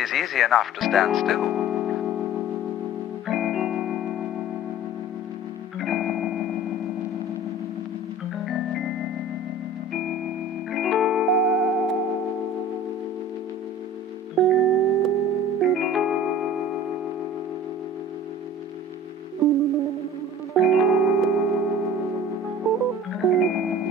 is easy enough to stand still.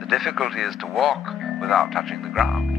The difficulty is to walk without touching the ground.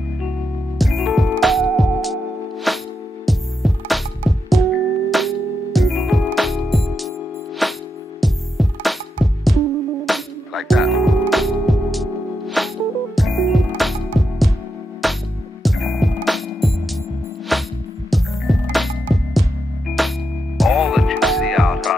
You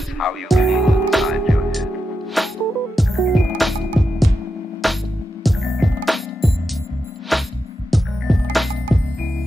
is how you feel inside your head.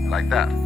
Like that.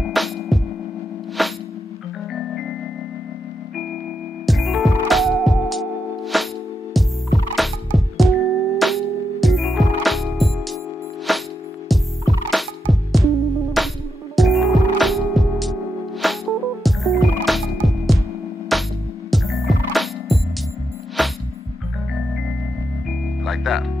like that.